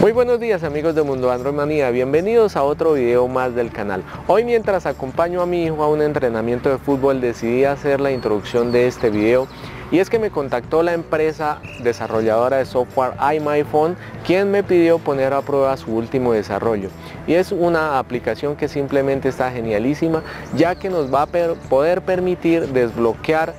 Muy buenos días amigos de Mundo Android Manía, bienvenidos a otro video más del canal. Hoy mientras acompaño a mi hijo a un entrenamiento de fútbol decidí hacer la introducción de este video. Y es que me contactó la empresa desarrolladora de software iMyPhone quien me pidió poner a prueba su último desarrollo. Y es una aplicación que simplemente está genialísima ya que nos va a poder permitir desbloquear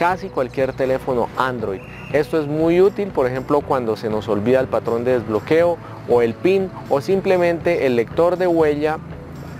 casi cualquier teléfono Android esto es muy útil, por ejemplo, cuando se nos olvida el patrón de desbloqueo o el PIN o simplemente el lector de huella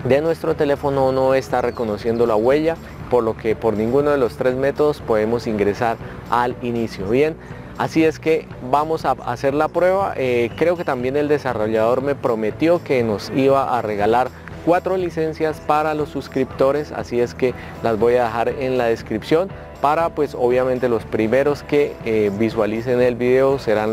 de nuestro teléfono no está reconociendo la huella, por lo que por ninguno de los tres métodos podemos ingresar al inicio. Bien, así es que vamos a hacer la prueba. Eh, creo que también el desarrollador me prometió que nos iba a regalar cuatro licencias para los suscriptores, así es que las voy a dejar en la descripción para pues obviamente los primeros que eh, visualicen el video serán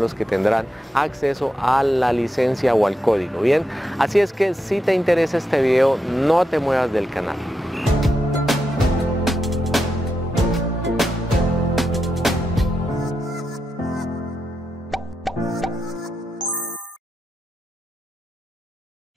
los que tendrán acceso a la licencia o al código bien así es que si te interesa este video no te muevas del canal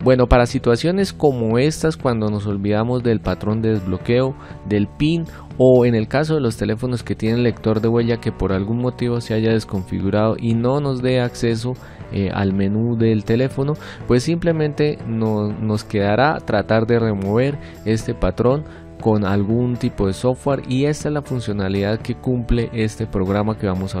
Bueno, para situaciones como estas, cuando nos olvidamos del patrón de desbloqueo, del PIN o en el caso de los teléfonos que tienen lector de huella que por algún motivo se haya desconfigurado y no nos dé acceso eh, al menú del teléfono, pues simplemente nos quedará tratar de remover este patrón con algún tipo de software y esta es la funcionalidad que cumple este programa que vamos a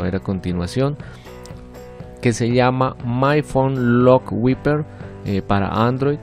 ver a continuación que se llama My Phone Lock eh, para Android.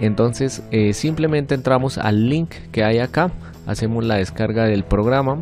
Entonces eh, simplemente entramos al link que hay acá. Hacemos la descarga del programa.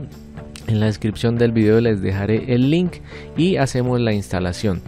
En la descripción del video les dejaré el link y hacemos la instalación.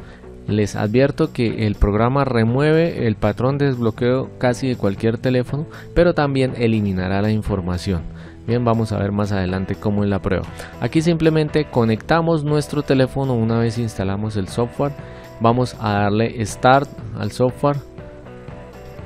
Les advierto que el programa remueve el patrón de desbloqueo casi de cualquier teléfono pero también eliminará la información. Bien, vamos a ver más adelante cómo es la prueba. Aquí simplemente conectamos nuestro teléfono una vez instalamos el software. Vamos a darle Start al software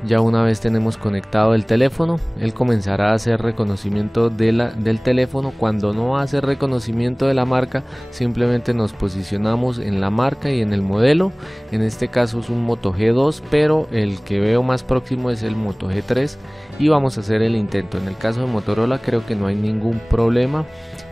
ya una vez tenemos conectado el teléfono, él comenzará a hacer reconocimiento del teléfono. Cuando no hace reconocimiento de la marca, simplemente nos posicionamos en la marca y en el modelo. En este caso es un Moto G2, pero el que veo más próximo es el Moto G3 y vamos a hacer el intento. En el caso de Motorola creo que no hay ningún problema.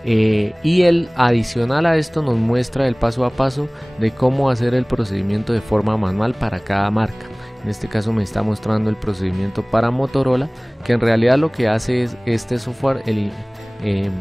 Eh, y el adicional a esto nos muestra el paso a paso de cómo hacer el procedimiento de forma manual para cada marca. En este caso me está mostrando el procedimiento para Motorola, que en realidad lo que hace es este software, el, em,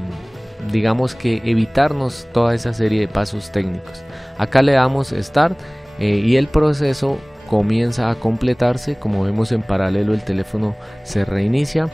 digamos que evitarnos toda esa serie de pasos técnicos. Acá le damos Start eh, y el proceso comienza a completarse. Como vemos en paralelo el teléfono se reinicia.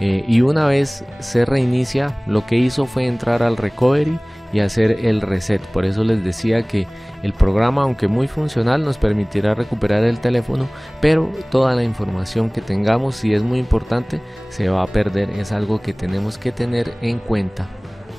Eh, y una vez se reinicia lo que hizo fue entrar al recovery y hacer el reset. Por eso les decía que el programa aunque muy funcional nos permitirá recuperar el teléfono pero toda la información que tengamos si es muy importante se va a perder. Es algo que tenemos que tener en cuenta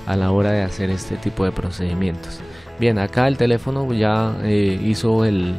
a la hora de hacer este tipo de procedimientos. Bien acá el teléfono ya eh, hizo el,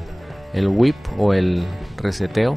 el whip o el reseteo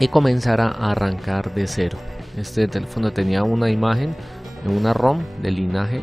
y comenzará a arrancar de cero este teléfono tenía una imagen, una ROM de linaje.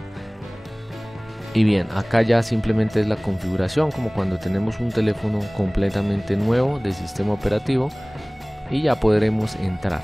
Y bien, acá ya simplemente es la configuración, como cuando tenemos un teléfono completamente nuevo de sistema operativo. Y ya podremos entrar.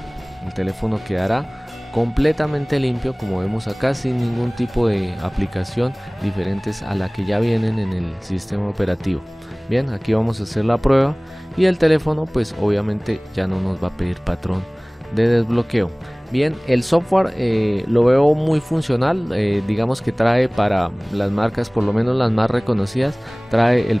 El teléfono quedará completamente limpio como vemos acá sin ningún tipo de aplicación diferentes a la que ya vienen en el sistema operativo bien aquí vamos a hacer la prueba y el teléfono pues obviamente ya no nos va a pedir patrón de desbloqueo. Bien, el software eh, lo veo muy funcional, eh, digamos que trae para las marcas, por lo menos las más reconocidas, trae el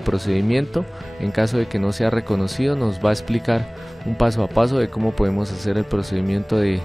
procedimiento. En caso de que no sea reconocido, nos va a explicar un paso a paso de cómo podemos hacer el procedimiento de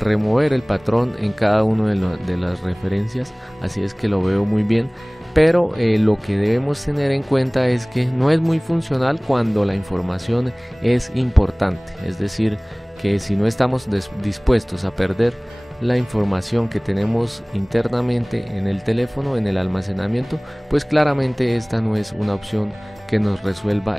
remover el patrón en cada una de, las referencias. Así es que lo veo muy bien. Pero eh, lo que debemos tener en cuenta es que no es muy funcional cuando la información es importante. Es decir, que si no estamos dispuestos a perder la información que tenemos internamente en el teléfono, en el almacenamiento, pues claramente esta no es una opción que nos resuelva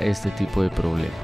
este tipo de problema.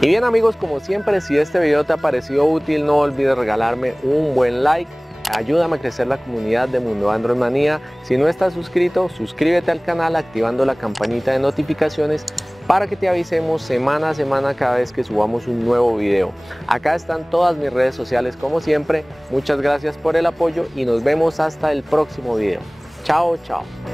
Y bien amigos, como siempre, si este video te ha parecido útil, no olvides regalarme un buen like. Ayúdame a crecer la comunidad de Mundo Android Manía. Si no estás suscrito, suscríbete al canal activando la campanita de notificaciones para que te avisemos semana a semana cada vez que subamos un nuevo video. Acá están todas mis redes sociales como siempre. Muchas gracias por el apoyo y nos vemos hasta el próximo video. Chao, chao.